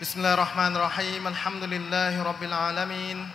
بسم الله الرحمن الرحيم الحمد لله رب العالمين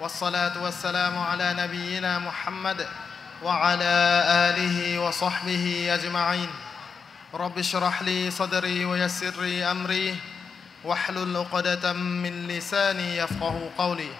والصلاة والسلام على نبينا محمد وعلى آله وصحبه أجمعين رب اشرح لي صدري ويسر لي أمري واحلل عقدة من لساني يفقه قولي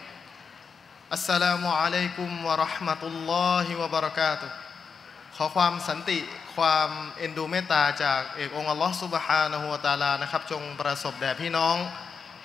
السلام عليكم ورحمة الله وبركاته ขอความสันติ ความเอ็นดูเมตตาจากเอกองค์อัลลอฮฺ سبحانه وتعالى นะครับ จงประสบแด่พี่น้อง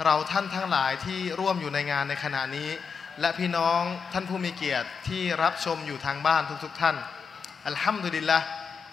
เราท่านทั้งหลายที่ร่วมอยู่ในงานในขณะนี้ และพี่น้องท่านผู้มีเกียรติที่รับชมอยู่ทางบ้านทุก ๆ ท่าน الحمد لله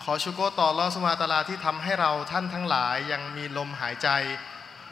ขอชุโกรต่ออัลลอฮฺ سبحانه وتعالى ที่ทำให้เราท่านทั้งหลายยังมีลมหายใจ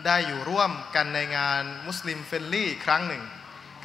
ได้อยู่ร่วมกันในงานมุสลิม friendly ครั้งหนึ่ง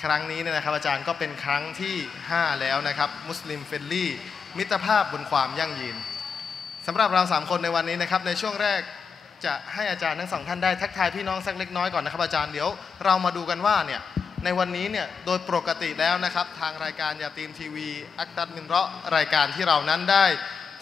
ครั้งนี้เนี่ยนะครับอาจารย์ก็เป็นครั้งที่ 5 แล้วนะครับมุสลิม friendly มิตรภาพบนความยั่งยืน สำหรับเรา 3 คนในวันนี้นะครับในช่วงแรกจะให้อาจารย์ทั้งสองท่านได้ทักทายพี่น้องสักเล็กน้อยก่อนนะครับอาจารย์เดี๋ยวเรามาดูกันว่าเนี่ยในวันนี้เนี่ยโดยปกติแล้วนะครับ ทางรายการยาตีมทีวีอักตัดมินเราะรายการที่เรานั้นได้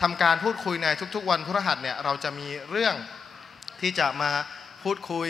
ทำการพูดคุยในทุกๆ วันพฤหัสเนี่ยเราจะมีเรื่องที่จะมาพูดคุย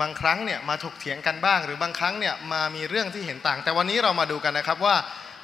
บางครั้งเนี่ยมาถกเถียงกันบ้าง หรือบางครั้งเนี่ยมามีเรื่องที่เห็นต่าง แต่วันนี้เรามาดูกันนะครับว่า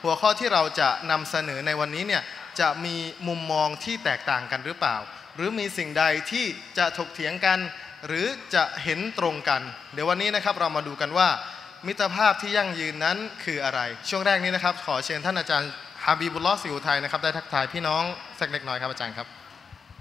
หัวข้อที่เราจะนำเสนอในวันนี้เนี่ย จะมีมุมมองที่แตกต่างกันหรือเปล่า หรือมีสิ่งใดที่จะถกเถียงกัน หรือจะเห็นตรงกัน เดี๋ยววันนี้นะครับเรามาดูกันว่า มิตรภาพที่ยั่งยืนนั้นคืออะไร ช่วงแรกนี้นะครับ ขอเชิญท่านอาจารย์ฮาบีบุลลอฮฺ ศรีอุทัยนะครับได้ทักทายพี่น้องสักเล็กน้อยครับอาจารย์ครับ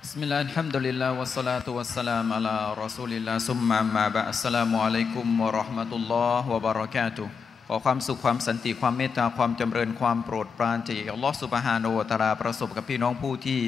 بسم الله الحمد لله والصلاة والسلام على رسول الله ثم أما بعد السلام عليكم ورحمة الله وبركاته ขอความสุขความสันติความเมตตาความจำเริญความโปรดปรานจากอัลลอฮฺสุบฮานาอะตาลาประสบกับพี่น้องผู้ที่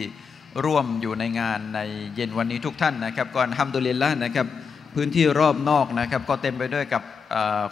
ร่วมอยู่ในงานในเย็นวันนี้ทุกท่านนะครับก่อนฮัมดุลิลละนะครับพื้นที่รอบนอกนะครับก็เต็มไปด้วยกับ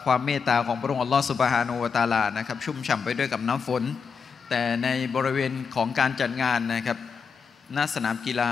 ความเมตตาของพระองค์อัลลอฮฺสุบฮานาอะตาลานะครับชุ่มฉ่ำไปด้วยกับน้ำฝน แต่ในบริเวณของการจัดงานนะครับณสนามกีฬา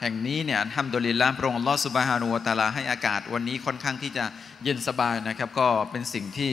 แห่งนี้เนี่ยทำดุลิลลาห์พระองค์อัลลอฮฺสุบฮานูตาลาให้อากาศวันนี้ค่อนข้างที่จะเย็นสบายนะครับก็เป็นสิ่งที่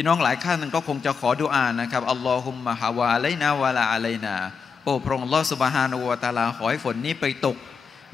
พี่น้องหลายท่านก็คงจะขอดุอานะครับอัลลอฮุมมะฮาวาอะลัยนาวะลาอะลัยนาโอ้พระองค์ลอสุบฮานูวะตาลาขอให้ฝนนี้ไปตก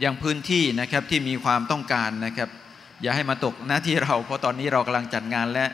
อย่างพื้นที่นะครับที่มีความต้องการนะครับ อย่าให้มาตกหน้าที่เราเพราะตอนนี้เรากำลังจัดงานและ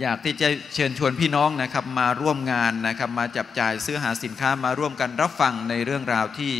อยากที่จะเชิญชวนพี่น้องนะครับมาร่วมงานนะครับมาจับจ่ายซื้อหาสินค้ามาร่วมกันรับฟังในเรื่องราวที่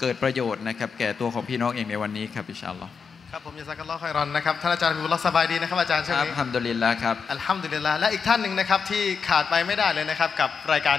เกิดประโยชน์นะครับ แก่ตัวของพี่น้องเองในวันนี้ครับอิชาอัลลอฮ์ ครับผม جزاك الله خيرا นะครับท่านอาจารย์ฮาบีบุลสบายดีนะครับอาจารย์ช่วงนี้ الحمد لله ครับ الحمد لله และอีกท่านหนึ่งนะครับที่ขาดไปไม่ได้เลยนะครับกับรายการ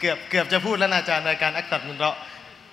เกือบเกือบจะพูดแล้วนะอาจารย์รายการอักษรมินเราะ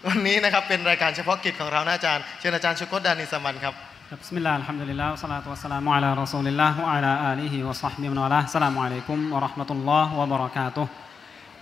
วันนี้นะครับเป็นรายการเฉพาะกิจของเรานะอาจารย์เชิญอาจารย์ชุกดานิสมันครับบสมิลลาห์อัลฮัมดุลิลลาห์วะสลة والسلام على رسول الله وعلى آله وصحبه ومن والاه السلام عليكم ورحمة الله وبركاته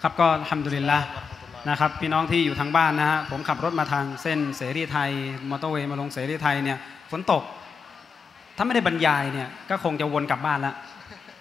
ครับก็ الحمد لله นะครับพี่น้องที่อยู่ทางบ้านนะฮะผมขับรถมาทางเส้นเสรีไทยมอเตอร์เวย์มาลงเสรีไทยเนี่ย ฝนตก ถ้าไม่ได้บรรยายเนี่ยก็คงจะวนกลับบ้านแล้ว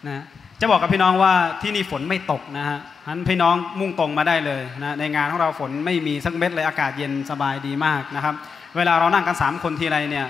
นะจะบอกกับพี่น้องว่าที่นี่ฝนไม่ตกนะฮะฉะนั้นพี่น้องมุ่งตรงมาได้เลยนะในงานของเราฝนไม่มีสักเม็ดเลยอากาศเย็นสบายดีมากนะครับ เวลาเรานั่งกันสามคนทีไรเนี่ย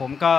ผมก็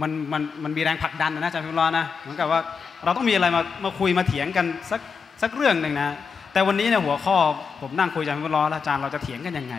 มันมันมันมีแรงผลักดันนะอาจารย์พิมพ์รอนะเหมือนกับว่าเราต้องมีอะไรมามาคุยมาเถียงกันสักสักเรื่องหนึ่งนะแต่วันนี้เนี่ยหัวข้อผมนั่งคุยอาจารย์บีบุลลอฮฺแล้วอาจารย์เราจะเถียงกันยังไง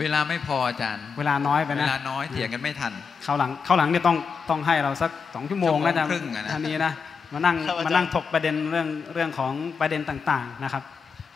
เวลาไม่พออาจารย์ เวลาน้อยไปเวนะลาน้อยเถียงกันไม่ทันคราวหลังคราวหลังเนี่ยต้องต้องให้เราสักสองชั่วโมงนะอาจารย์ชั่วโมงครึ่งอะนะอันนี้นะมานั่งครับอาจารย์มานั่งถกประเด็นเรื่องเรื่องของประเด็นต่างๆนะครับ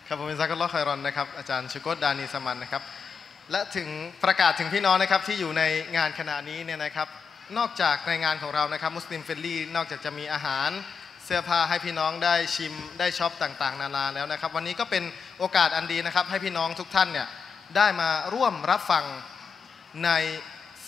ครับผมเป็นซักัลลอฮ์คอยรอนนะครับอาจารย์ชุกรดานิสมันนะครับ และถึงประกาศถึงพี่น้องนะครับที่อยู่ในงานขณะนี้เนี่ยนะครับ นอกจากในงานของเรานะครับมุสลิม friendly นอกจากจะมีอาหารเสื้อผ้าให้พี่น้องได้ชิมได้ช็อปต่างๆ นานาแล้วนะครับ วันนี้ก็เป็นโอกาสอันดีนะครับ ให้พี่น้องทุกท่านเนี่ย ได้มาร่วมรับฟังใน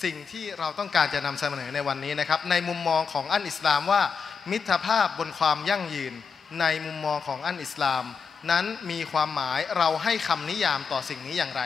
สิ่งที่เราต้องการจะนำเสนอในวันนี้นะครับ ในมุมมองของอันอิสลามว่า มิตรภาพบนความยั่งยืน ในมุมมองของอันอิสลาม นั้นมีความหมายเราให้คำนิยามต่อสิ่งนี้อย่างไร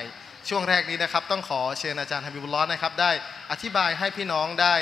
ช่วงแรกนี้นะครับ ต้องขอเชิญอาจารย์ฮาบิบุลลอฮ์นะครับ ได้อธิบายให้พี่น้องได้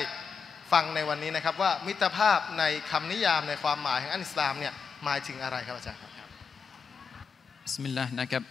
ฟังในวันนี้นะครับ ว่ามิตรภาพในคำนิยามในความหมายของอันอิสลามเนี่ยหมายถึงอะไรครับอาจารย์ครับบิสมิลลาห์นะครับ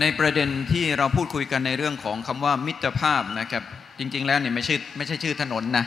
ในประเด็นที่เราพูดคุยกันในเรื่องของคำว่ามิตรภาพนะครับจริง ๆ แล้วเนี่ยไม่ใช่ไม่ใช่ชื่อถนนนะ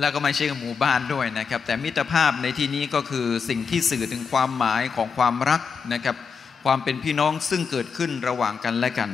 แล้วก็ไม่ใช่หมู่บ้านด้วยนะครับ แต่มิตรภาพในที่นี้ก็คือสิ่งที่สื่อถึงความหมายของความรักนะครับ ความเป็นพี่น้องซึ่งเกิดขึ้นระหว่างกันและกัน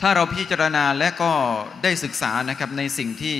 ถ้าเราพิจารณาและก็ได้ศึกษานะครับในสิ่งที่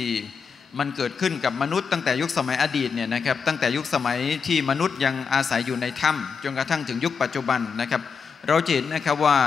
มันเกิดขึ้นกับมนุษย์ตั้งแต่ยุคสมัยอดีตเนี่ยนะครับตั้งแต่ยุคสมัยที่มนุษย์ยังอาศัยอยู่ในถ้ำจนกระทั่งถึงยุคปัจจุบันนะครับ เราเห็นนะครับว่า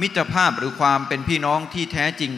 มิตรภาพหรือความเป็นพี่น้องที่แท้จริง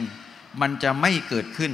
มันจะไม่เกิดขึ้น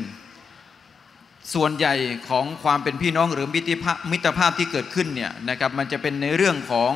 ส่วนใหญ่ของความเป็นพี่น้องหรือมิตรภาพมิตรภาพที่เกิดขึ้นเนี่ยนะครับมันจะเป็นในเรื่องของ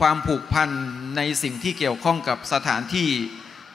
ความผูกพันในสิ่งที่เกี่ยวข้องกับสถานที่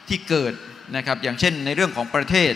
ที่เกิดนะครับ อย่างเช่นในเรื่องของประเทศ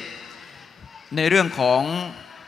ในเรื่องของ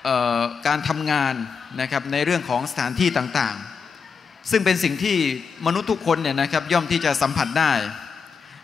ออการทำงานนะครับในเรื่องของสถานที่ต่างๆ ซึ่งเป็นสิ่งที่มนุษย์ทุกคนเนี่ยนะครับย่อมที่จะสัมผัสได้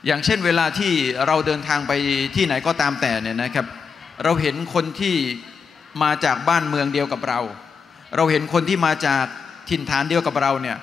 อย่างเช่นเวลาที่เราเดินทางไปที่ไหนก็ตามแต่เนี่ยนะครับ เราเห็นคนที่มาจากบ้านเมืองเดียวกับเรา เราเห็นคนที่มาจากถิ่นฐานเดียวกับเราเนี่ย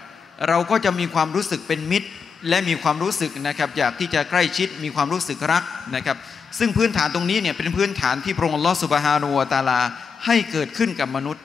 เราก็จะมีความรู้สึกเป็นมิตร และมีความรู้สึกนะครับอยากที่จะใกล้ชิดมีความรู้สึกรักนะครับ ซึ่งพื้นฐานตรงนี้เนี่ยเป็นพื้นฐานที่พระองค์ลอสุบฮานูวตาลาให้เกิดขึ้นกับมนุษย์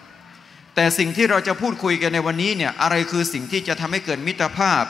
แต่สิ่งที่เราจะพูดคุยกันในวันนี้เนี่ยอะไรคือสิ่งที่จะทำให้เกิดมิตรภาพ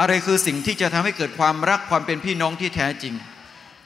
อะไรคือสิ่งที่จะทำให้เกิดความรักความเป็นพี่น้องที่แท้จริง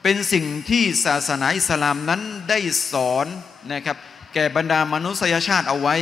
เป็นสิ่งที่ศาสนาอิสลามนั้นได้สอนนะครับ แก่บรรดามนุษยชาติเอาไว้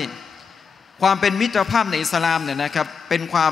ความเป็นมิตรภาพในอิสลามเนี่ยนะครับเป็นความ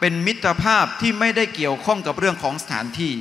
เป็นมิตรภาพที่ไม่ได้เกี่ยวข้องกับเรื่องของสถานที่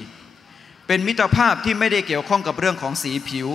เป็นมิตรภาพที่ไม่ได้เกี่ยวข้องกับเรื่องของสีผิว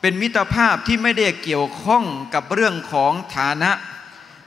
เป็นมิตรภาพที่ไม่ได้เกี่ยวข้องกับเรื่องของฐานะ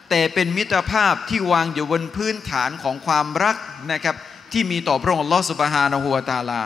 แต่เป็นมิตรภาพที่วางอยู่บนพื้นฐานของความรักนะครับที่มีต่อพระองค์อัลลอฮฺสุบฮานะฮูวตาลา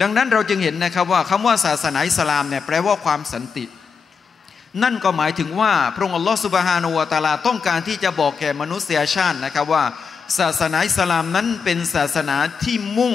ดังนั้นเราจึงเห็นนะครับว่าคำว่าศาสนาอิสลามเนี่ยแปลว่าความสันติ นั่นก็หมายถึงว่าพระองค์อัลลอฮฺสุบฮานะฮูวตาลาต้องการที่จะบอกแก่มนุษยชาตินะครับว่า ศาสนาอิสลามนั้นเป็นศาสนาที่มุ่ง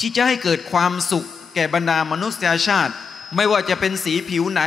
ที่จะให้เกิดความสุขแก่บรรดามนุษยชาติ ไม่ว่าจะเป็นสีผิวไหน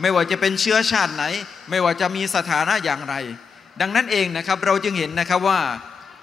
ไม่ว่าจะเป็นเชื้อชาติไหน ไม่ว่าจะมีสถานะอย่างไร ดังนั้นเองนะครับเราจึงเห็นนะครับว่า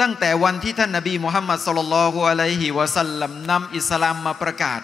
ตั้งแต่วันที่ท่านนบีมุฮัมมัดสุลลัลฮุอะลัยฮิวะสัลลัมนำอิสลามมาประกาศ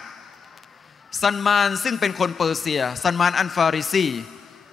ซัลมานซึ่งเป็นคนเปอร์เซีย ซัลมานอัลฟาริซี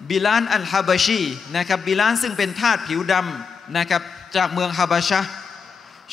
บิลาลอัลฮาบาชีนะครับบิลาลซึ่งเป็นทาสผิวดำนะครับจากเมืองฮาบาชะ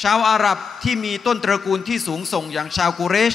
ชาวอาหรับที่มีต้นตระกูลที่สูงส่งอย่างชาวกุเรช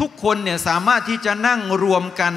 ทุกคนเนี่ยสามารถที่จะนั่งรวมกัน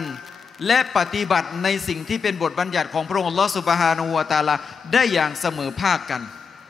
และปฏิบัติในสิ่งที่เป็นบทบัญญัติของพระองค์อัลลอฮฺ سبحانه وتعالى ได้อย่างเสมอภาคกัน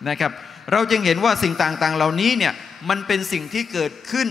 นะครับ เราจึงเห็นว่าสิ่งต่างๆ เหล่านี้เนี่ยมันเป็นสิ่งที่เกิดขึ้น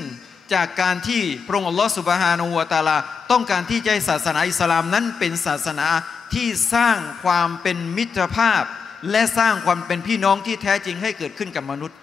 จากการที่พระองค์อัลลอฮฺสุบฮานาหูวตะอาลา ต้องการที่จะให้ศาสนาอิสลามนั้นเป็นศาสนาที่สร้างความเป็นมิตรภาพ และสร้างความเป็นพี่น้องที่แท้จริงให้เกิดขึ้นกับมนุษย์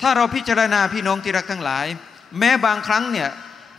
ถ้าเราพิจารณาพี่น้องที่รักทั้งหลาย แม้บางครั้งเนี่ย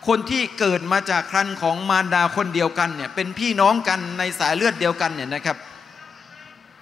คนที่เกิดมาจากครันของมารดาคนเดียวกันเนี่ยเป็นพี่น้องกันในสายเลือดเดียวกันเนี่ยนะครับ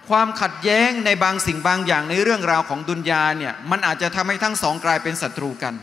ความขัดแย้งในบางสิ่งบางอย่างในเรื่องราวของดุนยาเนี่ยมันอาจจะทำให้ทั้งสองกลายเป็นศัตรูกัน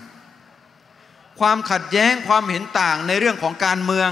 ความขัดแย้งความเห็นต่างในเรื่องของการเมือง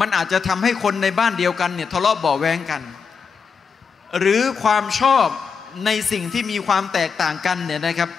มันอาจจะทำให้คนในบ้านเดียวกันเนี่ยทะเลาะเบาแวงกัน หรือความชอบในสิ่งที่มีความแตกต่างกันเนี่ยนะครับ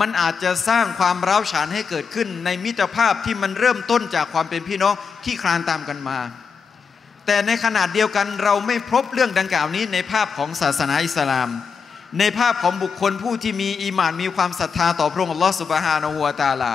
มันอาจจะสร้างความร้าวฉานให้เกิดขึ้น ในมิตรภาพที่มันเริ่มต้นจากความเป็นพี่น้องที่คลานตามกันมา แต่ในขนาดเดียวกันเราไม่พบเรื่องดังกล่าวนี้ในภาพของศาสนาอิสลาม ในภาพของบุคคลผู้ที่มีอีหมานมีความศรัทธาต่อพระองค์อัลลอฮฺสุบฮานะฮูวตาลา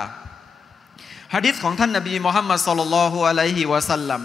ฮะดิษของท่านนบีมุฮัมมัดสุลลัลลอฮุอะลัยฮิวะสัลลัม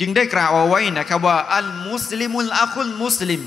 จึงได้กล่าวเอาไว้นะครับว่าอัลมุสลิมุลอะคุลมุสลิม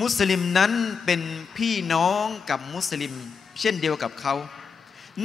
มุสลิมนั้นเป็นพี่น้องกับมุสลิม เช่นเดียวกับเขา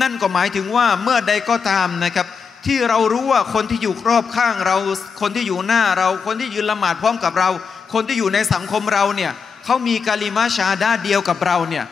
นั่นก็หมายถึงว่าเมื่อใดก็ตามนะครับ ที่เรารู้ว่าคนที่อยู่รอบข้างเรา คนที่อยู่หน้าเรา คนที่ยืนละหมาดพร้อมกับเรา คนที่อยู่ในสังคมเราเนี่ยเขามีกาลิมาชาด้าเดียวกับเราเนี่ย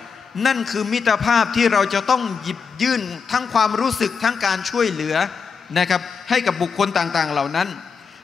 นั่นคือมิตรภาพที่เราจะต้องหยิบยื่นทั้งความรู้สึกทั้งการช่วยเหลือนะครับให้กับบุคคลต่างๆเหล่านั้น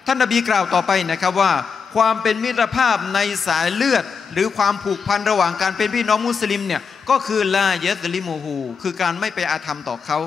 ท่านนบีกล่าวต่อไปนะครับว่า ความเป็นมิตรภาพในสายเลือด หรือความผูกพันระหว่างการเป็นพี่น้องมุสลิมเนี่ย ก็คือลาเยสลิมูฮูคือการไม่ไปอาธรรมต่อเขา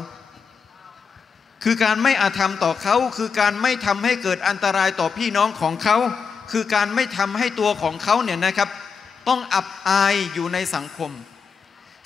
คือการไม่อาธรรมต่อเขา คือการไม่ทำให้เกิดอันตรายต่อพี่น้องของเขา คือการไม่ทำให้ตัวของเขาเนี่ยนะครับ ต้องอับอายอยู่ในสังคม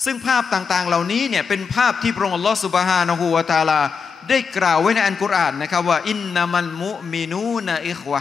ซึ่งภาพต่างๆ เหล่านี้เนี่ยเป็นภาพที่พระองค์ลอสุบฮานะฮูวะตาลา ได้กล่าวไว้ในอันกุรอานนะครับว่าอินนามัลมุมินูนะอิควะ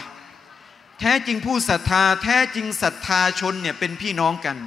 แท้จริงผู้ศรัทธาแท้จริงศรัทธาชนเนี่ยเป็นพี่น้องกัน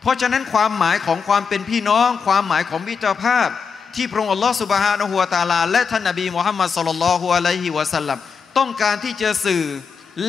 เพราะฉะนั้นความหมายของความเป็นพี่น้อง ความหมายของมิตรภาพ ที่พระองค์อัลลอฮฺสุบฮานะฮูวตาลา และท่านนบีมุฮัมมัดสุลลัลลอฮุอะลัยฮิวะสัลลัมต้องการที่จะสื่อ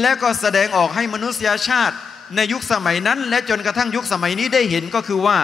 และก็แสดงออกให้มนุษยชาติ ในยุคสมัยนั้น และจนกระทั่งยุคสมัยนี้ได้เห็นก็คือว่า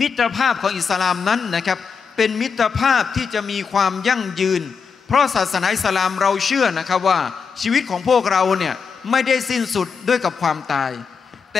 มิตรภาพของอิสลามนั้นนะครับเป็นมิตรภาพที่จะมีความยั่งยืน เพราะศาสนาอิสลามเราเชื่อนะครับว่าชีวิตของพวกเราเนี่ยไม่ได้สิ้นสุดด้วยกับความตาย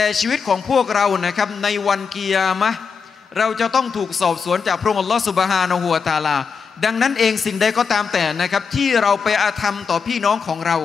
แต่ชีวิตของพวกเรานะครับในวันกิยามะเราจะต้องถูกสอบสวนจากพระองค์อัลลอฮฺสุบฮานะฮูวตาลา ดังนั้นเองสิ่งใดก็ตามแต่นะครับที่เราไปอาธรรมต่อพี่น้องของเรา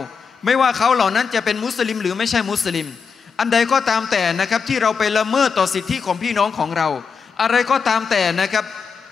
ไม่ว่าเขาเหล่านั้นจะเป็นมุสลิมหรือไม่ใช่มุสลิม อันใดก็ตามแต่นะครับที่เราไปละเมิดต่อสิทธิของพี่น้องของเรา อะไรก็ตามแต่นะครับ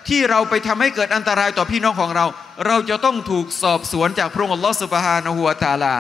ที่เราไปทำให้เกิดอันตรายต่อพี่น้องของเรา เราจะต้องถูกสอบสวนจากพระองค์อัลลอฮฺสุบฮานะฮูวตาลา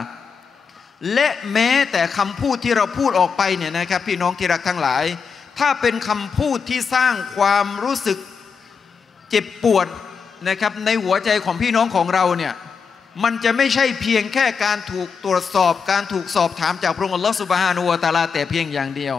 และแม้แต่คำพูดที่เราพูดออกไปเนี่ยนะครับพี่น้องที่รักทั้งหลาย ถ้าเป็นคำพูดที่สร้างความรู้สึกเจ็บปวดนะครับในหัวใจของพี่น้องของเราเนี่ยมันจะไม่ใช่เพียงแค่การถูกตรวจสอบการถูกสอบถามจากพระองค์อัลลอฮฺสุบฮานุวะตาลาแต่เพียงอย่างเดียว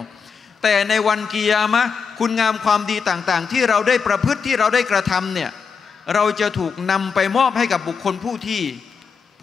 แต่ในวันกิยามะคุณงามความดีต่างๆ ที่เราได้ประพฤติที่เราได้กระทำเนี่ยเราจะถูกนำไปมอบให้กับบุคคลผู้ที่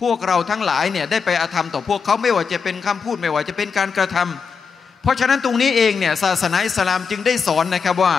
พวกเราทั้งหลายเนี่ยได้ไปอาธรรมต่อพวกเขาไม่ว่าจะเป็นคำพูดไม่ว่าจะเป็นการกระทำเพราะฉะนั้นตรงนี้เองเนี่ยศาสนาอิสลามจึงได้สอนนะครับว่า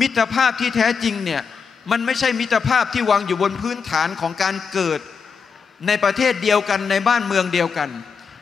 มิตรภาพที่แท้จริงเนี่ยมันไม่ใช่มิตรภาพที่วางอยู่บนพื้นฐานของการเกิดในประเทศเดียวกันในบ้านเมืองเดียวกัน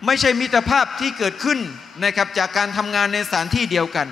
ไม่ใช่มิตรภาพที่เกิดขึ้นนะครับจากการทำงานในสถานที่เดียวกัน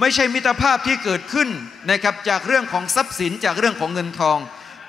ไม่ใช่มิตรภาพที่เกิดขึ้นนะครับจากเรื่องของทรัพย์สินจากเรื่องของเงินทอง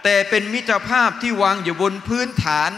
แต่เป็นมิตรภาพที่วางอยู่บนพื้นฐาน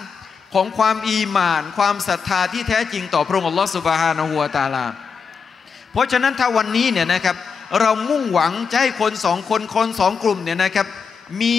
ของความอีหมาน ความศรัทธาที่แท้จริงต่อพระองค์อัลลอฮฺสุบฮานะฮูวตาลา เพราะฉะนั้นถ้าวันนี้เนี่ยนะครับเรามุ่งหวังจะให้คนสองคนคนสองกลุ่มเนี่ยนะครับ มี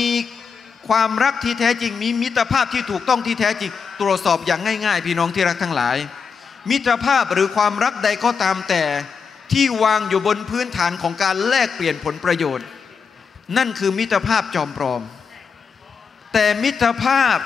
ความรักที่แท้จริง มีมิตรภาพที่ถูกต้องที่แท้จริง ตรวจสอบอย่างง่ายๆ พี่น้องที่รักทั้งหลาย มิตรภาพหรือความรักใดก็ตามแต่ที่วางอยู่บนพื้นฐานของการแลกเปลี่ยนผลประโยชน์ นั่นคือมิตรภาพจอมปลอม แต่มิตรภาพ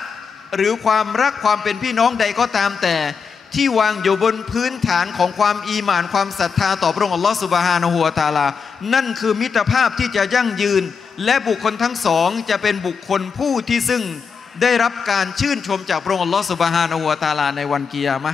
หรือความรักความเป็นพี่น้องใดก็ตามแต่ ที่วางอยู่บนพื้นฐานของความอีหมานความศรัทธาต่อพระองค์อัลลอฮฺสุบฮานะฮูวตาลา นั่นคือมิตรภาพที่จะยั่งยืน และบุคคลทั้งสองจะเป็นบุคคลผู้ที่ซึ่งได้รับการชื่นชมจากพระองค์อัลลอฮฺสุบฮานะฮูวตาลาในวันกิยามะ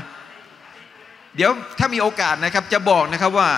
เดี๋ยวถ้ามีโอกาสนะครับจะบอกนะครับว่า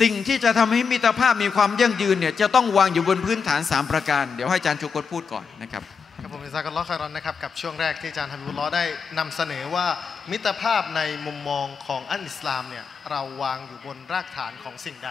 สิ่งที่จะทำให้มิตรภาพมีความยั่งยืนเนี่ยจะต้องวางอยู่บนพื้นฐาน 3 ประการ เดี๋ยวให้อาจารย์ชูกดพูดก่อนนะครับ ครับผมอิซากัลลอฮ์คารอนนะครับกับช่วงแรกที่อาจารย์ฮับิบุลลอได้นำเสนอว่ามิตรภาพในมุมมองของอันอิสลามเนี่ยเราวางอยู่บนรากฐานของสิ่งใด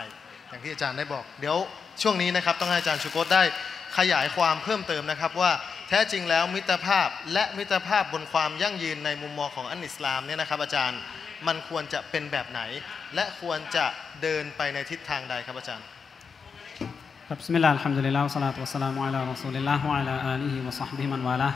อย่างที่อาจารย์ได้บอก เดี๋ยวช่วงนี้นะครับต้องให้อาจารย์ชูโกตได้ขยายความเพิ่มเติมนะครับว่าแท้จริงแล้วมิตรภาพและมิตรภาพบนความยั่งยืนในมุมมองของอันอิสลามเนี่ยนะครับอาจารย์มันควรจะเป็นแบบไหน และควรจะเดินไปในทิศทางใดครับอาจารย์ ครับ بسم الله الحمد لله والصلاة والسلام على رسول الله وعلى آله وصحبه ومن والاه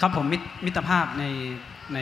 ครับผมมิตรมิตรภาพในใน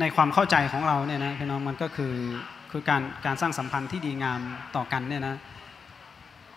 ในความเข้าใจของเราเนี่ยนะพี่น้องมันก็คือคือการการสร้างสัมพันธ์ที่ดีงามต่อกันเนี่ยนะ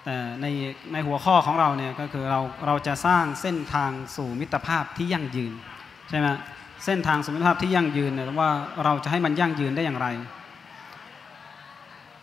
แต่ในในหัวข้อของเราเนี่ยก็คือเราเราจะสร้างเส้นทางสู่มิตรภาพที่ยั่งยืนใช่ไหมเส้นทางสู่มิตรภาพที่ยั่งยืนเนี่ยว่าเราจะให้มันยั่งยืนได้อย่างไร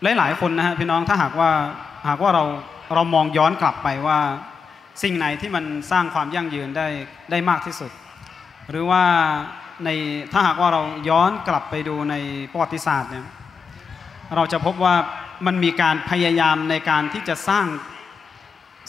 หลายๆคนนะฮะพี่น้องถ้าหากว่าหากว่าเราเรามองย้อนกลับไปว่า สิ่งไหนที่มันสร้างความยั่งยืนได้ได้มากที่สุด หรือว่าในถ้าหากว่าเราย้อนกลับไปดูในประวัติศาสตร์เนี่ยเราจะพบว่ามันมีการพยายามในการที่จะสร้าง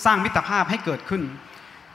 สร้างมิตรภาพให้เกิดขึ้น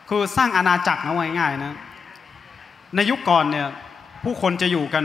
คือสร้างอาณาจักรนะว่าง่ายๆนะในยุคก่อนเนี่ยผู้คนจะอยู่กัน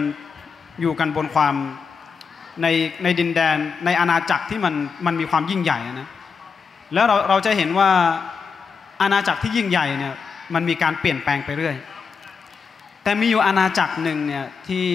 อยู่กันบนความ ในในดินแดนในอาณาจักรที่มันมันมีความยิ่งใหญ่นะแล้วเราเราจะเห็นว่าอาณาจักรที่ยิ่งใหญ่เนี่ยมันมีการเปลี่ยนแปลงไปเรื่อย แต่มีอยู่อาณาจักรหนึ่งเนี่ยที่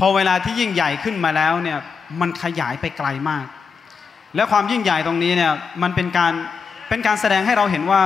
พอเวลาที่ยิ่งใหญ่ขึ้นมาแล้วเนี่ยมันขยายไปไกลมาก และความยิ่งใหญ่ตรงนี้เนี่ยมันเป็นการเป็นการแสดงให้เราเห็นว่า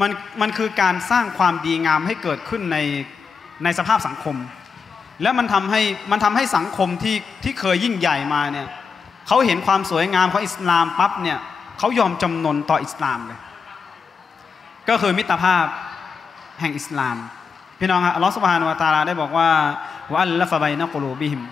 มันมันคือการสร้างความดีงามให้เกิดขึ้นในในสภาพสังคม แล้วมันทำให้มันทำให้สังคมที่ที่เคยยิ่งใหญ่มาเนี่ยเขาเห็นความสวยงามของอิสลามปั๊บเนี่ยเขายอมจำนนต่ออิสลามเลยก็คือมิตรภาพแห่งอิสลาม พี่น้องอัลลอฮฺสุบฮานุวะตาลาได้บอกว่าวะอัลลฟะไบัยนะกุลูบิฮิม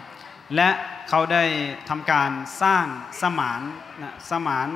และเขาได้ทำการสร้างสมานนะสมาน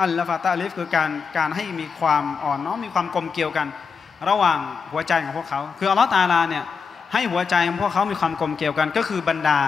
อัลลฟะตาลิฟคือการการให้มีความอ่อนน้อมมีความกลมเกลียวกัน ระหว่างหัวใจของพวกเขา คืออัลลอฮ์ตาลาเนี่ย ให้หัวใจของพวกเขามีความกลมเกลียวกัน ก็คือบรรดา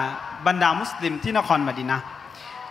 บรรดามุสลิมที่นครมดีนะ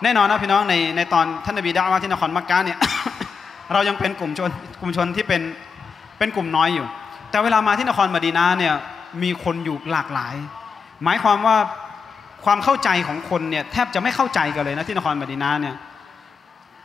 แน่นอนนะพี่น้องในในตอนท่านนบีดะว่าที่นครมักกะเนี่ยเรายังเป็นกลุ่มชนกลุ่มชนที่เป็นเป็นกลุ่มน้อยอยู่ แต่เวลามาที่นครมดีนะเนี่ยมีคนอยู่หลากหลาย หมายความว่าความเข้าใจของคนเนี่ยแทบจะไม่เข้าใจกันเลยนะที่นครมดีนะห์เนี่ย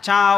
ชาว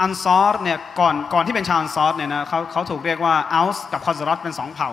อันซอร์เนี่ยก่อนก่อนที่เป็นชาวอันซอร์เนี่ยนะเขาเขาถูกเรียกว่าอัลส์กับคอซรอตเป็นสองเผ่า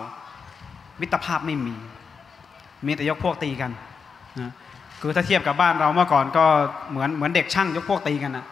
มิตรภาพไม่มี มีแต่ยกพวกตีกันนะคือถ้าเทียบกับบ้านเราเมื่อก่อนก็เหมือนเหมือนเด็กช่างยกพวกตีกันนะ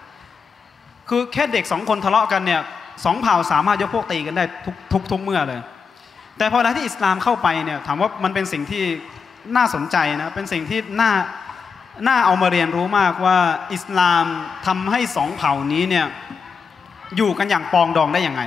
คือแค่เด็กสองคนทะเลาะกันเนี่ยสองเผ่าสามารถยกพวกตีกันได้ทุกทุกทุกเมื่อเลย แต่พอเวลาที่อิสลามเข้าไปเนี่ยถามว่ามันเป็นสิ่งที่น่าสนใจนะเป็นสิ่งที่น่าน่าเอามาเรียนรู้มากว่าอิสลามทำให้สองเผ่านี้เนี่ยอยู่กันอย่างปองดองได้ยังไง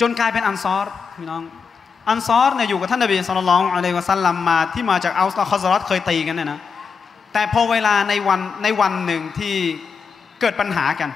จนกลายเป็นอันซอรพี่น้อง อันซอรเนี่ยอยู่กับท่านนบีสุลต่านอะลัยฮิวะซัลลัมมาที่มาจากอัลสและคอซรัตเคยตีกันเนี่ยนะแต่พอเวลาในวันในวันหนึ่งที่เกิดปัญหากัน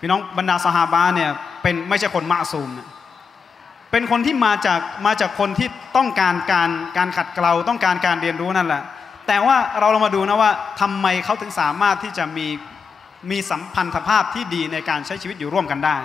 พี่น้องบรรดาสหาบะเนี่ยเป็นไม่ใช่คนมะซูมนะเป็นคนที่มาจากมาจากคนที่ต้องการการการขัดเกลาต้องการการเรียนรู้นั่นแหละ แต่ว่าเราเรามาดูนะว่าทำไมเขาถึงสามารถที่จะมีมีสัมพันธภาพที่ดีในการใช้ชีวิตอยู่ร่วมกันได้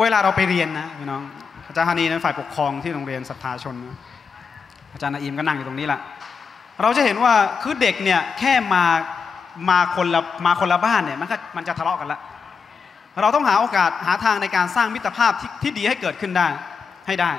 เวลาเราไปเรียนนะพี่น้อง จารย์ฮานีนั้นฝ่ายปกครองที่โรงเรียนศรัทธาชนนะอาจารย์นาอิมก็นั่งอยู่ตรงนี้แหละเราจะเห็นว่าคือเด็กเนี่ยแค่มามาคนละมาคนละบ้านเนี่ยมันก็มันจะทะเลาะกันละเราต้องหาโอกาสหาทางในการสร้างมิตรภาพที่ที่ดีให้เกิดขึ้นได้ให้ได้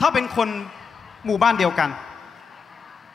ถ้าเป็นคนหมู่บ้านเดียวกัน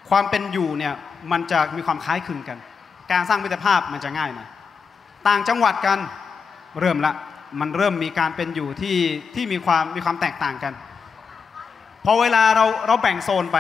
ความเป็นอยู่เนี่ยมันจะมีความคล้ายคลึงกัน การสร้างมิตรภาพมันจะง่ายหน่อยต่างจังหวัดกันเริ่มละ มันเริ่มมีการเป็นอยู่ที่ที่มีความมีความแตกต่างกัน พอเวลาเราเราแบ่งโซนไป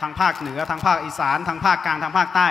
ทางภาคเหนือทางภาคอีสานทางภาคกลางทางภาคใต้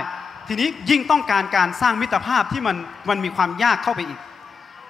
ทีนี้ยิ่งต้องการการสร้างมิตรภาพที่มันมันมีความยากเข้าไปอีก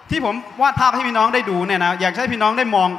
ที่ผมวาดภาพให้พี่น้องได้ดูเนี่ยนะอยากให้พี่น้องได้มอง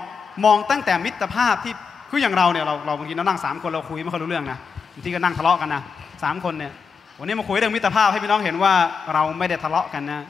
มองตั้งแต่มิตรภาพที่คืออย่างเราเนี่ยเราเราบางทีเรานั่งสามคนเราคุยไม่ค่อยรู้เรื่องนะบางทีก็นั่งทะเลาะกันนะสามคนเนี่ยวันนี้มาคุยเรื่องมิตรภาพให้พี่น้องเห็นว่าเราไม่ได้ทะเลาะกันนะ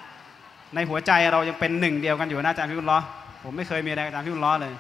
ในหัวใจเรายังเป็นหนึ่งเดียวกันอยู่นะอาจารย์พิบุญล้อผมไม่เคยมีอะไรกับอาจารย์พิบุญล้อเลย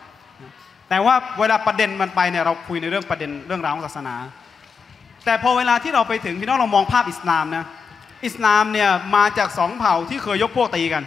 แต่ว่าเวลาประเด็นมันไปเนี่ยเราคุยในเรื่องประเด็นเรื่องราวของศาสนา แต่พอเวลาที่เราไปถึงพี่น้องเรามองภาพอิสลามนะอิสลามเนี่ยมาจากสองเผ่าที่เคยยกพวกตีกัน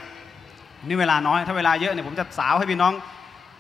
นี่เวลาน้อยถ้าเวลาเยอะเนี่ยผมจะสาวให้พี่น้อง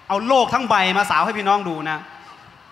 เอาโลกทั้งใบมาสาวให้พี่น้องดูนะ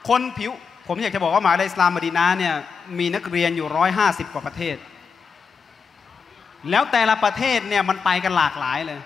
คนผิวผมอยากจะบอกว่าหมหาวิทยาลัยอิสลามมดีนาเนี่ยมีนักเรียนอยู่ร้อยห้าสิบกว่าประเทศ แล้วแต่ละประเทศเนี่ยมันไปกันหลากหลายเลย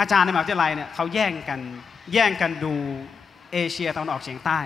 อาจารย์ในมหาวิทยาลัยเนี่ยเขาแย่งกันแย่งกันดูเอเชียตะวันออกเฉียงใต้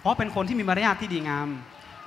เพราะเป็นคนที่มีมารยาทที่ดีงาม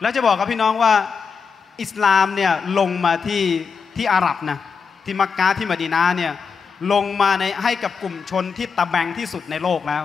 แล้วจะบอกกับพี่น้องว่าอิสลามเนี่ยลงมาที่ที่อาหรับนะที่มักกะที่มดีนาเนี่ยลงมาในให้กับกลุ่มชนที่ตะแบงที่สุดในโลกแล้ว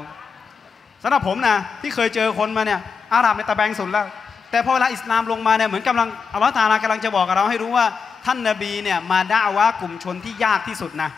สำหรับผมนะที่เคยเจอคนมาเนี่ยอาหรับในตะแบงสุดแล้ว แต่พอเวลาอิสลามลงมาเนี่ยเหมือนกำลังอัลลอฮฺตาลากำลังจะบอกกับเราให้รู้ว่าท่านนบีเนี่ยมาด่าวะกลุ่มชนที่ยากที่สุดนะ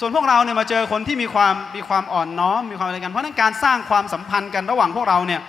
ส่วนพวกเราเนี่ยมาเจอคนที่มีความมีความอ่อนน้อมมีความอะไรกัน เพราะนั้นการสร้างความสัมพันธ์กันระหว่างพวกเราเนี่ย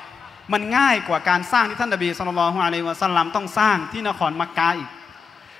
มันง่ายกว่าการสร้างที่ท่านนบีสุลต่านฮ์อะลัยวะสัลลัมต้องสร้างที่นครมักกะอีก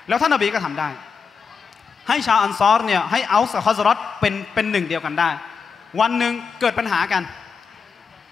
แล้วท่านนบีก็ทำได้ ให้ชาวอันซอรเนี่ยให้เอาส์คอซรอตเป็นเป็นหนึ่งเดียวกันได้ วันหนึ่งเกิดปัญหากัน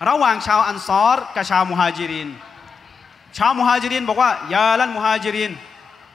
ระหว่างชาวอันซอรกับชาวมุฮาจิริน ชาวมุฮาจิรินบอกว่ายาลันมุฮาจิริน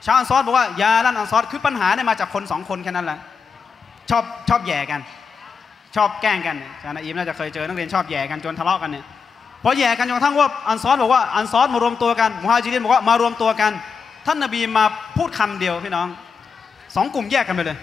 ชาวอันซอรบอกว่ายาลันอันซอรคือปัญหาเนี่ยมาจากคนสองคนแค่นั้นแหละชอบชอบแย่กัน ชอบแกล้งกันอาจารย์นาอิมน่าจะเคยเจอนักเรียนชอบแย่กันจนทะเลาะกันเนี่ยพอแย่กันจนกระทั่งว่าอันซอรบอกว่าอันซอรมารวมตัวกันมุฮาจิรินบอกว่ามารวมตัวกัน ท่านนบีมาพูดคำเดียวพี่น้องสองกลุ่มแยกกันไปเลย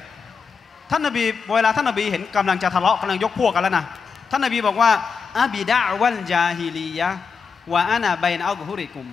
ท่านนบีเวลาท่านนบีเห็นกำลังจะทะเลาะกำลังยกพวกกันแล้วนะท่านนบีบอกว่าอาบิดะวันจาฮิลียะวะอานาไบนอัลกุฮุริกุม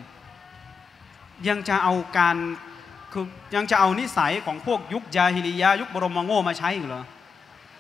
ยังจะเอาการคือยังจะเอานิสัยของพวกยุคจาฮิลียะยุคบรมโง่มาใช้อีกเหรอ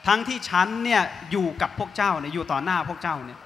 ทั้งที่ฉันเนี่ยอยู่กับพวกเจ้าเนี่ยอยู่ต่อหน้าพวกเจ้าเนี่ย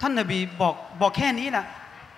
ท่านนบีบอกบอกแค่นี้แหละ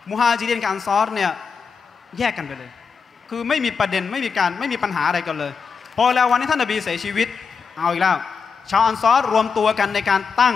มุฮาจิรินกับอันซอรเนี่ยแยกกันไปเลย คือไม่มีประเด็นไม่มีการไม่มีปัญหาอะไรกันเลย พอแล้ววันนี้ท่านนบีเสียชีวิตเอาอีกแล้วชาวอันซอรรวมตัวกันในการตั้ง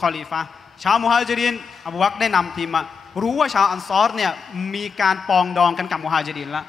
คอลีฟะชาวมุฮาจิรินอบูบักได้นำทีมมา รู้ว่าชาวอันซอรเนี่ยมีการปองดองกันกับมุฮาจิรินแล้ว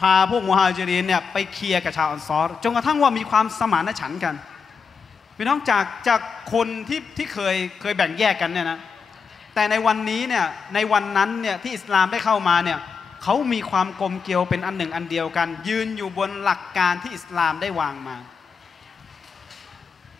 พาพวกมุฮัจิรินเนี่ยไปเคลียร์กับชาวอันซอรจนกระทั่งว่ามีความสมานฉันท์กันพี่น้องจากจากคนที่ที่เคยเคยแบ่งแยกกันเนี่ยนะแต่ในวันนี้เนี่ยในวันนั้นเนี่ยที่อิสลามได้เข้ามาเนี่ยเขามีความกลมเกลียวเป็นอันหนึ่งอันเดียวกัน ยืนอยู่บนหลักการที่อิสลามได้วางมา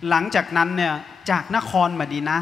หลังจากนั้นเนี่ยจากนครมดีนะ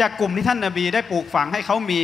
จากกลุ่มที่ท่านนาบีได้ปลูกฝังให้เขามี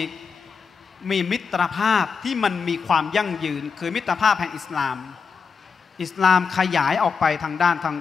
มีมิตรภาพที่มันมีความยั่งยืน คือมิตรภาพแห่งอิสลาม อิสลามขยายออกไปทางด้านทาง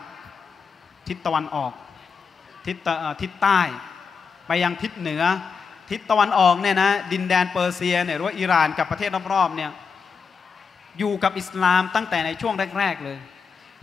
ทิศตะวันออกทิศตะทิศใต้ ไปยังทิศเหนือ ทิศตะวันออกเนี่ยนะดินแดนเปอร์เซียเนี่ยหรือว่าอิหร่านกับประเทศรอบๆเนี่ยอยู่กับอิสลามตั้งแต่ในช่วงแรก ๆ เลย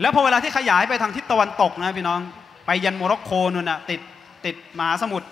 แล้วพอเวลาที่ขยายไปทางทิศตะวันตกนะพี่น้องไปยันโมร็อกโกนู่นนะติดติดมหาสมุทร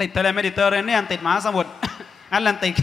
ติดทะเลเมดิเตอร์เรเนียนติดมหาสมุทร แอตแลนติก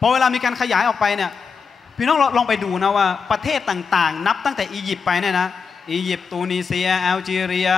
พอเวลามีการขยายออกไปเนี่ยพี่น้องลองไปดูนะว่าประเทศต่างๆ นับตั้งแต่อียิปต์ไปเนี่ยนะอียิปต์ตูนิเซียแอลจีเรีย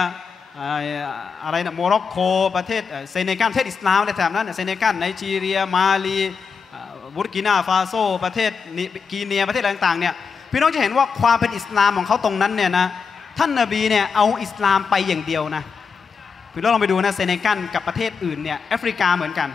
อะไรนะโมร็อกโกประเทศเซเนกัลประเทศอิสลามอะไรแถบนั้นเซเนกัลไนจีเรียมาลีบุรกินาฟาโซ ประเทศกีเนียประเทศอะไรต่างๆเนี่ยพี่น้องจะเห็นว่าความเป็นอิสลามของเขาตรงนั้นเนี่ยนะท่านนบีเนี่ยเอาอิสลามไปอย่างเดียวนะพี่น้องลองไปดูนะเซเนกัลกับประเทศอื่นเนี่ยแอฟริกาเหมือนกัน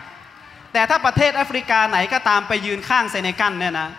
แต่ถ้าประเทศแอฟริกาไหนก็ตามไปยืนข้างเซเนกัลเนี่ยนะ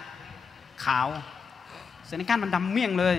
ขาวเซเนกัลมันดำเมี่ยงเลย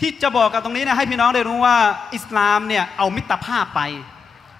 ที่จะบอกกับตรงนี้นะให้พี่น้องได้รู้ว่าอิสลามเนี่ยเอามิตรภาพไป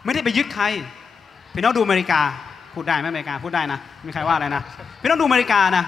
ไม่ได้ไปยึดใคร พี่น้องดูอเมริกาพูดได้ไหมอเมริกาพูดได้นะไม่มีใครว่าอะไรนะพี่น้องดูอเมริกานะ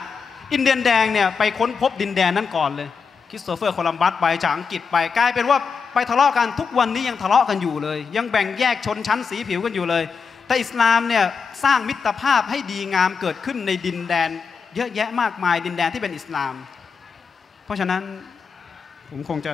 อินเดียนแดงเนี่ยไปค้นพบดินแดนนั้นก่อนเลยคริสโตเฟอร์โคลัมบัสไปจากอังกฤษไปกลายเป็นว่าไปทะเลาะกันทุกวันนี้ยังทะเลาะกันอยู่เลย ยังแบ่งแยกชนชั้นสีผิวกันอยู่เลย แต่อิสลามเนี่ยสร้างมิตรภาพให้ดีงามเกิดขึ้นในดินแดน เยอะแยะมากมายดินแดนที่เป็นอิสลาม เพราะฉะนั้นผมคงจะ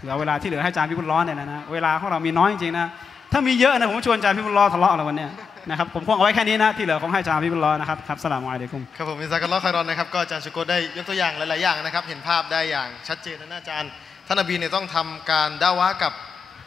เหลือเวลาที่เหลือให้อาจารย์พิบุญร้อนเนี่ยนะนะเวลาของเรามีน้อยจริงๆนะถ้ามีเยอะนะผมชวนอาจารย์พิบุญร้อนทะเลาะอะไรวันนี้นะครับผมคงเอาไว้แค่นี้นะที่เหลือคงให้อาจารย์พิบุญร้อนนะครับครับสลามอะลัยกุมครับผมอิซากัลลอคอยรอนนะครับก็อาจารย์ชุโกได้ยกตัวอย่างหลายๆอย่างนะครับ เห็นภาพได้อย่างชัดเจนนะอาจารย์ท่านนบีเนี่ยต้องทำการด่าวะกับ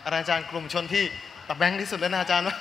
อาจารย์กลุ่มชนที่ตับแบงค์ที่สุดแล้วนะอาจารย์อะ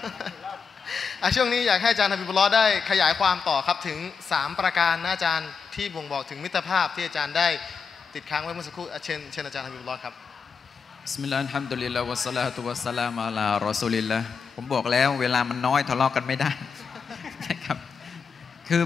ช่วงนี้อยากให้อาจารย์ฮะบิบุลลอได้ขยายความต่อครับถึง 3 ประการนะอาจารย์ที่บ่งบอกถึงมิตรภาพที่อาจารย์ได้ติดค้างไว้เมื่อสักครู่เชิญเชิญอาจารย์ฮะบิบุลลอครับبسم الله الرحمن الرحيم الحمد لله والصلاة والسلام على رسول الله ผมบอกแล้วเวลามันน้อยทะเลาะกันไม่ได้นะครับคือ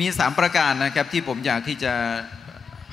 มีสามประการนะครับที่ผมอยากที่จะ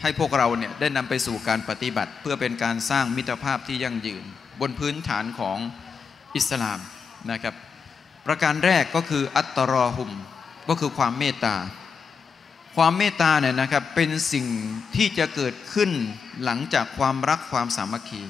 ให้พวกเราเนี่ยได้นำไปสู่การปฏิบัติ เพื่อเป็นการสร้างมิตรภาพที่ยั่งยืน บนพื้นฐานของอิสลามนะครับ ประการแรกก็คืออัตตรอหุมก็คือความเมตตา ความเมตตาเนี่ยนะครับเป็นสิ่งที่จะเกิดขึ้นหลังจากความรักความสามัคคี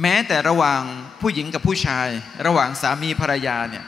แม้แต่ระหว่างผู้หญิงกับผู้ชาย ระหว่างสามีภรรยาเนี่ย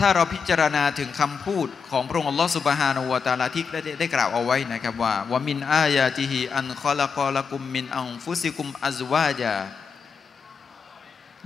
ถ้าเราพิจารณาถึงคำพูดของพระองค์อัลลอฮฺสุบฮานาวะตาลาที่ได้ได้กล่าวเอาไว้นะครับว่าวะมินอายาติฮิอันคอละกอละกุมมินอังฟุซิกุมอัซวาจา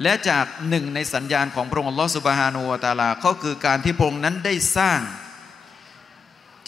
และจากหนึ่งในสัญญาณของพระองค์ลอสุบฮานาอูตาลาก็คือการที่พระองค์นั้นได้สร้าง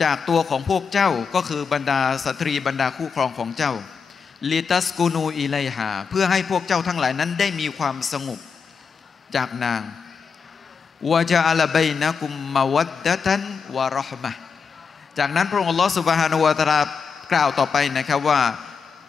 จากตัวของพวกเจ้าก็คือบรรดาสตรีบรรดาคู่ครองของเจ้าลิตัสกูนูอิไลฮาเพื่อให้พวกเจ้าทั้งหลายนั้นได้มีความสงบจากนางวะจาอัลบัยนะกุมมาวัดดะตันวะรอฮมะจากนั้นพระองค์ลอสุบฮานะฮูวะตาลากล่าวต่อไปนะครับว่า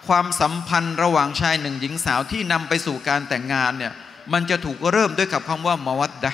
ความสัมพันธ์ระหว่างชายหนึ่งหญิงสาวที่นำไปสู่การแต่งงานเนี่ย มันจะถูกเริ่มด้วยกับคำว่ามาวัดดะ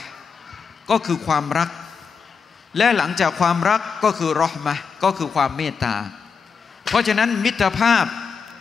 ก็คือความรัก และหลังจากความรักก็คือรอมะก็คือความเมตตา เพราะฉะนั้นมิตรภาพ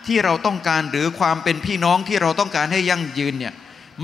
ที่เราต้องการหรือความเป็นพี่น้องที่เราต้องการให้ยั่งยืนเนี่ย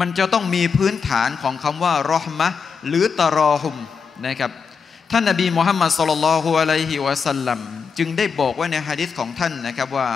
มันจะต้องมีพื้นฐานของคำว่ารอมะหรือตรอฮุมนะครับท่านนบีมุฮัมมัดสุลลัลฮุอะลัยฮิวะสัลลัมจึงได้บอกไว้ในฮะดิษของท่านนะครับว่า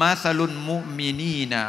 มาซาลุนมุมินีนะ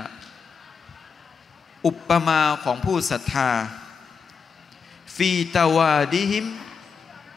อุปมาของผู้ศรัทธา ฟีตาวาดิฮิม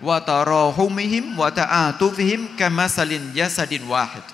วะตารอฮุมิฮิมวะตะอาตุฟิฮิมกะมาสลินยะสดินวาฮิด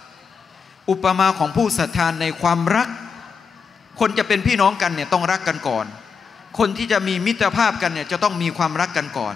อุปมาของผู้ศรัทธาในความรัก คนจะเป็นพี่น้องกันเนี่ยต้องรักกันก่อน คนที่จะมีมิตรภาพกันเนี่ยจะต้องมีความรักกันก่อน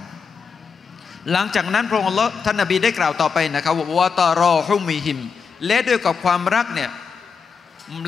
หลังจากนั้นพระองค์อัลเลาะห์ท่านนบีได้กล่าวต่อไปนะครับว่าตารอฮุมิฮิมและด้วยกับความรักเนี่ย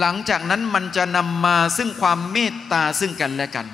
หลังจากนั้นมันจะนำมาซึ่งความเมตตาซึ่งกันและกัน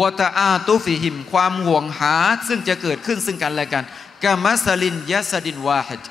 วตาอาตุฟิหิม ความห่วงหาซึ่งจะเกิดขึ้นซึ่งกันและกันกามัสลินยัสดินวาฮิด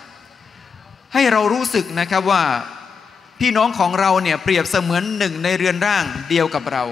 ให้เรารู้สึกนะครับว่าพี่น้องของเราเนี่ยเปรียบเสมือนหนึ่งในเรือนร่างเดียวกับเรา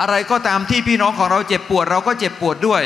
อะไรก็ตามที่พี่น้องของเราเจ็บปวด เราก็เจ็บปวดด้วย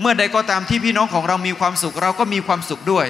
เมื่อใดก็ตามที่พี่น้องของเรามีความสุข เราก็มีความสุขด้วย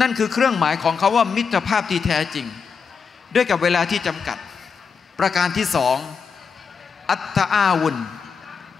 นั่นคือเครื่องหมายของเขาว่ามิตรภาพที่แท้จริง ด้วยกับเวลาที่จำกัด ประการที่สองอัตตาอาวุน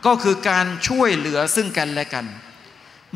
ก็คือการช่วยเหลือซึ่งกันและกัน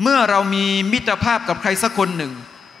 เมื่อเรามีมิตรภาพกับใครสักคนหนึ่ง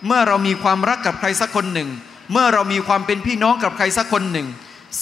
เมื่อเรามีความรักกับใครสักคนหนึ่ง เมื่อเรามีความเป็นพี่น้องกับใครสักคนหนึ่ง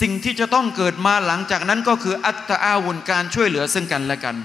สิ่งที่จะต้องเกิดมาหลังจากนั้นก็คืออัตตาอาวุนการช่วยเหลือซึ่งกันและกัน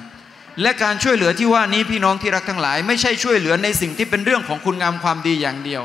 และการช่วยเหลือที่ว่านี้พี่น้องที่รักทั้งหลาย ไม่ใช่ช่วยเหลือในสิ่งที่เป็นเรื่องของคุณงามความดีอย่างเดียว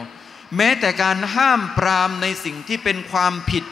แม้แต่การห้ามปรามในสิ่งที่เป็นความผิด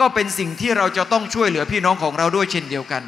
ก็เป็นสิ่งที่เราจะต้องช่วยเหลือพี่น้องของเราด้วยเช่นเดียวกัน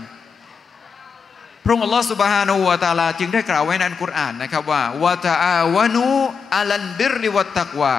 พระองค์อัลลอฮฺสุบฮานาอูวาตาลา จึงได้กล่าวไว้ในอัลกุรอานนะครับว่าวะตาอาวานูอัลันบิริวัตตักวา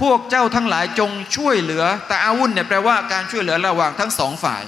พวกเจ้าทั้งหลายจงช่วยเหลือตาอาวุนเนี่ยแปลว่าการช่วยเหลือระหว่างทั้งสองฝ่าย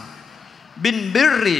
บินบิรรี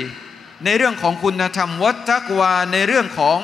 ในเรื่องของคุณธรรมวัตตักวาในเรื่องของ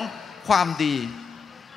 ความดี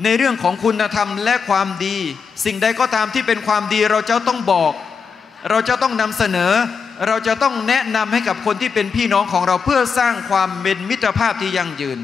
ในเรื่องของคุณธรรมและความดี สิ่งใดก็ตามที่เป็นความดีเราจะต้องบอก เราจะต้องนำเสนอ เราจะต้องแนะนำให้กับคนที่เป็นพี่น้องของเราเพื่อสร้างความเป็นมิตรภาพที่ยั่งยืน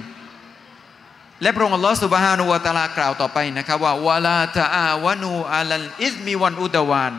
และพระองค์อัลลอฮฺสุบฮานุวะตาลากล่าวต่อไปนะครับว่าวะลาตะอาวานูอาลันอิสมีวันอุดวาน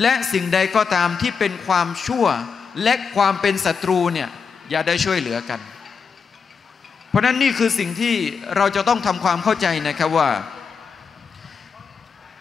และสิ่งใดก็ตามที่เป็นความชั่ว และความเป็นศัตรูเนี่ยอย่าได้ช่วยเหลือกัน เพราะนั้นนี่คือสิ่งที่เราจะต้องทำความเข้าใจนะครับว่า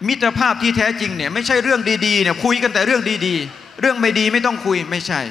มิตรภาพที่แท้จริงเนี่ยไม่ใช่เรื่องดีๆเนี่ยคุยกันแต่เรื่องดีๆ เรื่องไม่ดีไม่ต้องคุยไม่ใช่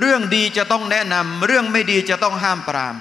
เรื่องดีจะต้องแนะนำเรื่องไม่ดีจะต้องห้ามปราม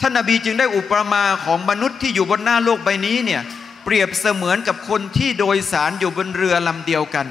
ท่านนบีจึงได้อุปมาของมนุษย์ที่อยู่บนหน้าโลกใบนี้เนี่ยเปรียบเสมือนกับคนที่โดยสารอยู่บนเรือลำเดียวกัน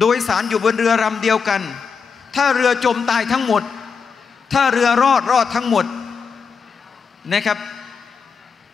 โดยสารอยู่บนเรือลำเดียวกัน ถ้าเรือจมตายทั้งหมด ถ้าเรือรอดรอดทั้งหมดนะครับ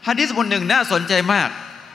ฮะดิษบทหนึ่งน่าสนใจมาก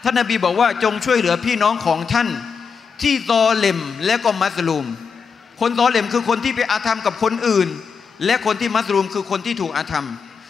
ท่านนบีบอกว่าจงช่วยเหลือพี่น้องของท่าน ที่ซอเลมและก็มัสลูม คนซอเลมคือคนที่ไปอาธรรมกับคนอื่น และคนที่มัสลูมคือคนที่ถูกอาธรรม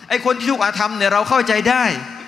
ไอ้คนที่ถูกอาธรรมเนี่ยเราเข้าใจได้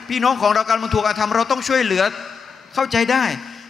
พี่น้องของเราการมันถูกอาธรรมเราต้องช่วยเหลือเข้าใจได้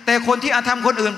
แต่คนที่อาธรรมคนอื่น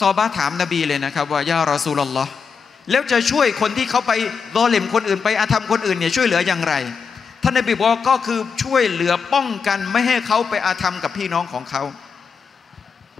ซอบาถามนบีเลยนะครับ ว่ายารอซูลลอฮ์ แล้วจะช่วยคนที่เขาไปรอเลมคนอื่นไปอาธรรมคนอื่นเนี่ยช่วยเหลืออย่างไร ท่านนบีบอกก็คือช่วยเหลือป้องกันไม่ให้เขาไปอาธรรมกับพี่น้องของเขา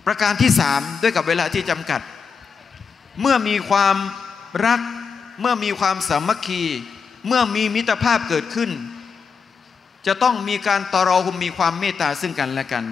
ประการที่สามด้วยกับเวลาที่จำกัด เมื่อมีความรัก เมื่อมีความสามัคคี เมื่อมีมิตรภาพเกิดขึ้น จะต้องมีการตอรอหุมมีความเมตตาซึ่งกันและกัน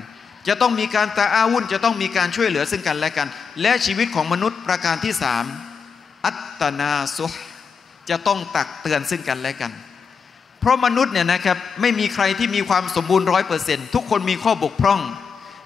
จะต้องมีการตาอาวุนจะต้องมีการช่วยเหลือซึ่งกันและกัน และชีวิตของมนุษย์ประการที่สาม อัตตนาซุฮจะต้องตักเตือนซึ่งกันและกัน เพราะมนุษย์เนี่ยนะครับไม่มีใครที่มีความสมบูรณ์ร้อยเปอร์เซ็นต์ทุกคนมีข้อบกพร่อง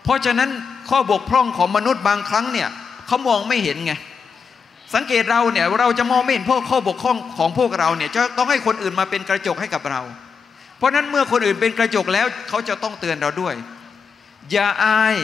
เพราะฉะนั้นข้อบกพร่องของมนุษย์บางครั้งเนี่ยเขามองไม่เห็นไง สังเกตเราเนี่ยเราจะมองไม่เห็นพวกข้อบกพร่องของพวกเราเนี่ยจะต้องให้คนอื่นมาเป็นกระจกให้กับเรา เพราะฉะนั้นเมื่อคนอื่นเป็นกระจกแล้วเขาจะต้องเตือนเราด้วย อย่าอาย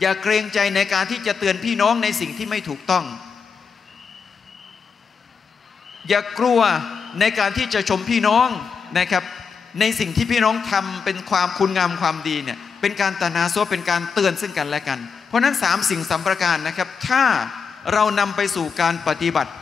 อย่าเกรงใจในการที่จะเตือนพี่น้องในสิ่งที่ไม่ถูกต้อง อย่ากลัวในการที่จะชมพี่น้องนะครับ ในสิ่งที่พี่น้องทำเป็นความคุณงามความดีเนี่ยเป็นการตนาซัวเป็นการเตือนซึ่งกันและกัน เพราะฉะนั้นสามสิ่งสามประการนะครับ ถ้าเรานำไปสู่การปฏิบัติ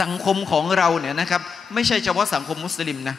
สังคมของเราเนี่ยนะครับ ไม่ใช่เฉพาะสังคมมุสลิมนะ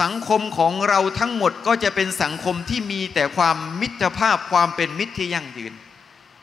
สังคมของเราทั้งหมดก็จะเป็นสังคมที่มีแต่ความมิตรภาพความเป็นมิตรที่ยั่งยืน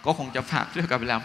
ก็คงจะฝากด้วยกับเวลา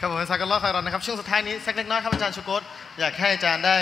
ครับผมซากัลลอคอยรอนนะครับช่วงสุดท้ายนี้สักเล็กน้อยครับอาจารย์ชูโกตอยากให้อาจารย์ได้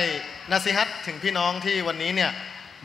นาซีฮัตถึงพี่น้องที่วันนี้เนี่ย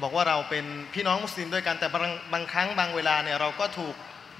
บอกว่าเราเป็นพี่น้องมุสลิมด้วยกันแต่บางบางครั้งบางเวลาเนี่ยเราก็ถูก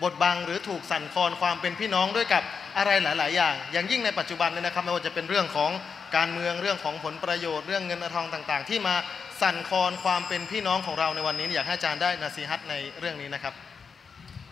บดบังหรือถูกสั่นคลอนความเป็นพี่น้องด้วยกับอะไรหลาย ๆ อย่าง อย่างยิ่งในปัจจุบันเนี่ยนะครับไม่ว่าจะเป็นเรื่องของการเมืองเรื่องของผลประโยชน์เรื่องเงินทองต่าง ๆ ที่มาสั่นคลอนความเป็นพี่น้องของเราในวันนี้ อยากให้อาจารย์ได้นาซีฮัตในเรื่องนี้นะครับ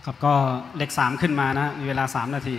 ครับก็เลขสามขึ้นมานะมีเวลา 3 นาที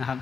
นะครับ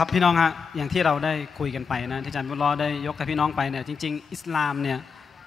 ครับพี่น้องฮะอย่างที่เราได้คุยกันไปนะที่อาจารย์บุญรอดได้ยกกับพี่น้องไปเนี่ยจริง ๆ อิสลามเนี่ย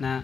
นะ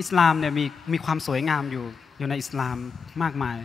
อิสลามเนี่ยมีมีความสวยงามอยู่อยู่ในอิสลามมากมาย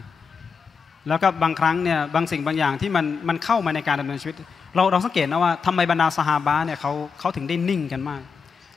แล้วก็บางครั้งเนี่ยบางสิ่งบางอย่างที่มันมันเข้ามาในการดำเนินชีวิต เราเราสังเกตนะว่าทำไมบรรดาสหาบะเนี่ยเขาเขาถึงได้นิ่งกันมาก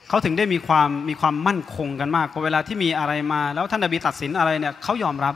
เขาถึงได้มีความมีความมั่นคงกันมากพอเวลาที่มีอะไรมา แล้วท่านนบีตัดสินอะไรเนี่ยเขายอมรับ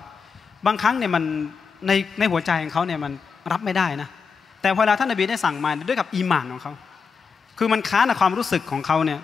บางครั้งเนี่ยมันในในหัวใจของเขาเนี่ยมันรับไม่ได้นะ แต่เวลาท่านนบีได้สั่งมาด้วยกับอีหมานของเขาคือมันค้านกับความรู้สึกของเขาเนี่ย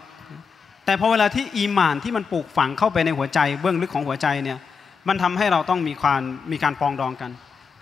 แต่พอเวลาที่อีหมานที่มันปลูกฝังเข้าไปในหัวใจ เบื้องลึกของหัวใจเนี่ยมันทำให้เราต้องมีความมีการปองดองกัน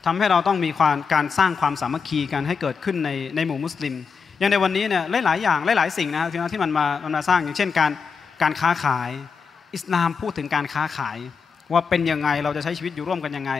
ทำให้เราต้องมีความการสร้างความสามัคคีกันให้เกิดขึ้นในในหมู่มุสลิม อย่างในวันนี้เนี่ยหลายๆอย่างหลายๆสิ่งนะครับที่ที่มันมามันมาสร้างอย่างเช่นการการค้าขาย อิสลามพูดถึงการค้าขาย ว่าเป็นยังไงเราจะใช้ชีวิตอยู่ร่วมกันยังไง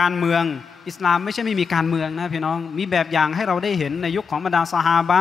การเมืองอิสลามไม่ใช่ไม่มีการเมืองนะพี่น้องมีแบบอย่างให้เราได้เห็นในยุคของบรรดาสหาบะ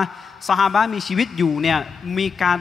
สหาบะมีชีวิตอยู่เนี่ยมีการ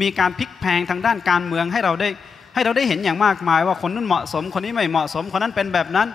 มีการพลิกแพงทางด้านการเมืองให้เราได้ให้เราได้เห็นอย่างมากมาย ว่าคนนั้นเหมาะสมคนนี้ไม่เหมาะสมคนนั้นเป็นแบบนั้น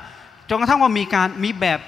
จนกระทั่งว่ามีการมีแบบ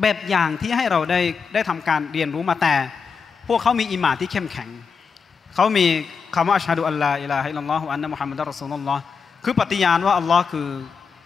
แบบอย่างที่ให้เราได้ได้ทำการเรียนรู้มาแต่ พวกเขามีอิมาที่เข้มแข็งเขามีคำว่าอัชฮะดุอัลลอฮ์อิลาฮะอิลลอฮุอันนะมุฮัมมัดรอสูลุลลอฮ์ คือปฏิญาณว่าอัลลอฮ์คือ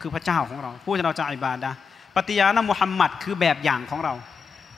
คือพระเจ้าของเรา ผู้ที่เราจะอิบาดะปฏิญาณว่ามุฮัมมัดคือแบบอย่างของเรา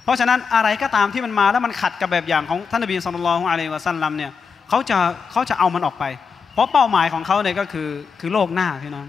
เพราะฉะนั้นอะไรก็ตามที่มันมาแล้วมันขัดกับแบบอย่างของท่านนบีสุลต่านละฮ์อะลัยวะสัลลัมเนี่ยเขาจะเขาจะเอามันออกไป เพราะเป้าหมายของเขาเนี่ยก็คือคือโลกหน้าพี่น้อง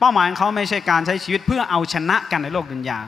เป้าหมายของเขาไม่ใช่การใช้ชีวิตเพื่อเอาชนะกันในโลกดุนยา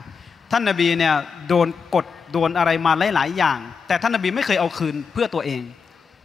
ท่านนบีเนี่ยโดนกดโดนอะไรมาหลาย ๆ อย่าง แต่ท่านนบีไม่เคยเอาคืนเพื่อตัวเอง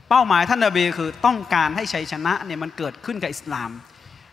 เป้าหมายท่านนบีคือต้องการให้ชัยชนะเนี่ยมันเกิดขึ้นกับอิสลาม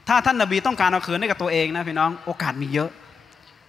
ถ้าท่านนบีต้องการเอาคืนให้กับตัวเองนะพี่น้องโอกาสมีเยอะ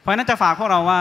เพราะนั้นจะฝากพวกเราว่า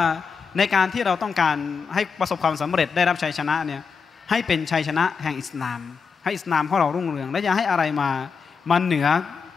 ในการที่เราต้องการให้ประสบความสำเร็จได้รับชัยชนะเนี่ยให้เป็นชัยชนะแห่งอิสลาม ให้อิสลามของเรารุ่งเรือง และอย่าให้อะไรมามาเหนือ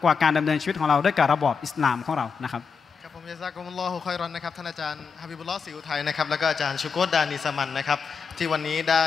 กว่าการดำเนินชีวิตของเราด้วยกับระบอบอิสลามของเรานะครับครับผมยาซากุมุลลอฮุคอยรอนนะครับท่านอาจารย์ฮะบิบุลลอฮ์สิวไทยนะครับแล้วก็อาจารย์ชุโกตดานิสมันนะครับที่วันนี้ได้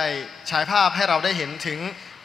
ฉายภาพให้เราได้เห็นถึง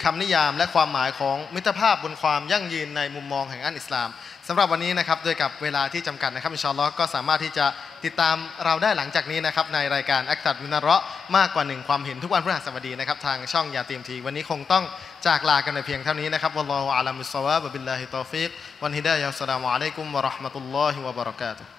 คำนิยามและความหมายของมิตรภาพบนความยั่งยืนในมุมมองแห่งอันอิสลาม สำหรับวันนี้นะครับโดยกับเวลาที่จำกัดนะครับإن شاء الله ก็สามารถที่จะติดตามเราได้หลังจากนี้นะครับในรายการأكثر من رأي มากกว่าหนึ่งความเห็นทุกวันพฤหัสบดีนะครับทางช่องยาตีมทีวี วันนี้คงต้องจากลากันในเพียงเท่านี้นะครับوالله أعلم بالصواب وبالله التوفيق والهداية السلام عليكم ورحمة الله وبركاته